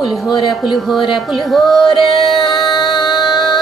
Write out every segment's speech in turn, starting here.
పులిహోర పులిహోర పులిహోర.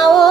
ఓ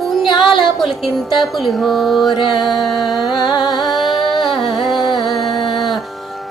పుణ్యాల పులికింత పులిహోర.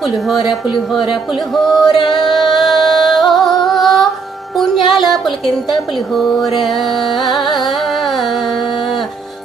పులిహోర పులిహోర పులిహోర. పుణ్యాల పులికింత పులిహోర.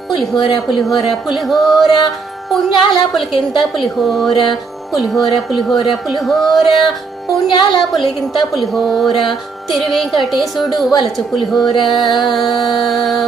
పులిహోర పులిహోర పులిహోర. పుణ్యాల పులికింత పులిహోర. పులిహోర పులిహోర పులిహోర. పుణ్యాల పులికింత పులిహోర తిరువెంకటేశుడు వలచు పులిహోర.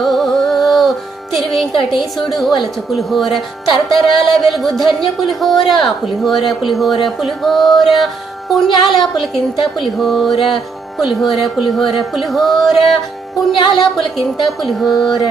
ఓ, తిరువెంకటేశుడు వలచు పులిహోర తరతరాల వెలుగు ధన్య పులిహోర పులిహోర పులిహోర పులిహోర. పుణ్యాల పులికింత పులిహోర పులిహోర పులిహోర పులిహోర. పుణ్యాల పులికింత పులిహోర.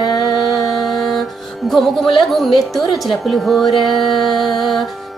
ఘుమఘుముల గుమ్మెత్తు రుచుల పులిహోర.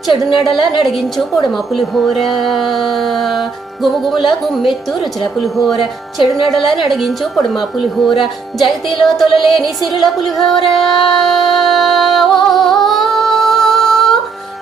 చెడు నడల నడిగించు పొడమ పులిహోర. గుమగుముల గుమ్మెత్తు రుచుల పులిహోర. చెడు నడల నడిగించు పొడమ పులిహోర. జగతిలో తొలలేని సిరుల పులిహోర. ఓ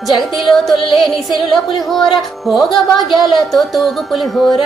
జగతిలో తొలలేని సిరుల పులిహోర. భోగ భాగ్యాలతో తూగు పులిహోర.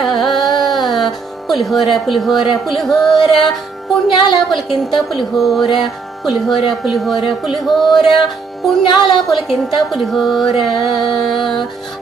పులిహోర పులిహోర పులిహోర. పుణ్యాల పులికింత పులిహోర. పులిహోర పులిహోర పులిహోర పుణ్యాల పులికింత పులిహోర?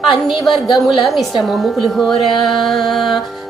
అన్ని వర్గముల మిశ్రమము పులిహోర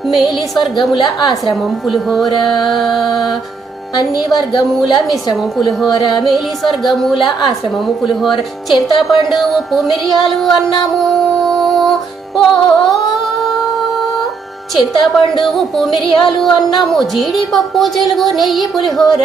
మేలి స్వర్గముల ఆశ్రమం పులిహోర. అన్ని వర్గముల మిశ్రమం పులిహోర మేలి స్వర్గముల ఆశ్రమము పులిహోర. చింతపండు ఉప్పు మిరియాలు అన్నము. ఓ చింతపండు ఉప్పు మిరియాలు అన్నము. జీడిపప్పు జలుగు నెయ్యి పులిహోర.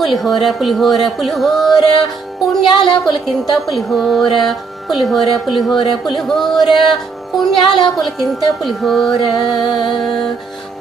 పులిహోర పులిహోర పులిహోర పుణ్యాల పులికింత పులిహోర పులిహోర పులిహోర పులిహోర పుణ్యాల పులికింత పులిహోర.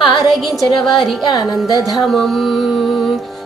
ఆరగించిన వారి ఆనందధామం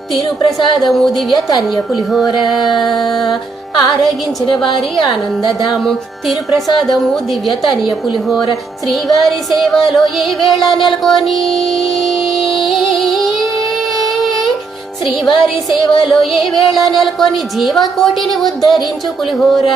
తిరుప్రసాదము దివ్య తన్య పులిహోర. ఆరగించిన వారి ఆనందధామం తిరుప్రసాదము దివ్య తనియ పులిహోర. శ్రీవారి సేవలో ఏ వేళ నెలకొని శ్రీవారి సేవలో ఏ వేళ నెలకొని జీవకోటిని ఉద్ధరించు పులిహోర.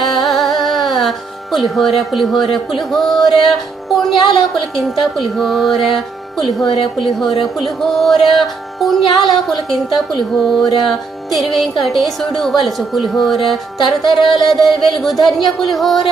పులిహోర పులిహోర పులిహోర పుణ్యాల పులికింత పులిహోర. పులిహోర పులిహోర పులిహోర పుణ్యాల పులికింత పులిహోర. తిరువెంకటేశుడు వలచు పులిహోర తరతరాల వెలుగు ధన్య పులిహోర.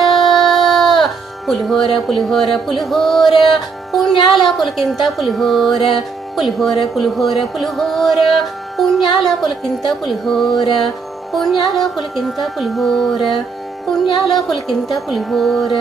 పులిహోర పులిహోర పులిహోర పుణ్యాల పులికింత పులిహోర. పులిహోర పులిహోర పులిహోర. పుణ్యాల పులికింత పులిహోర. పుణ్యాల పులికింత పులిహోర. పుణ్యాల పులికింత పులిహోర.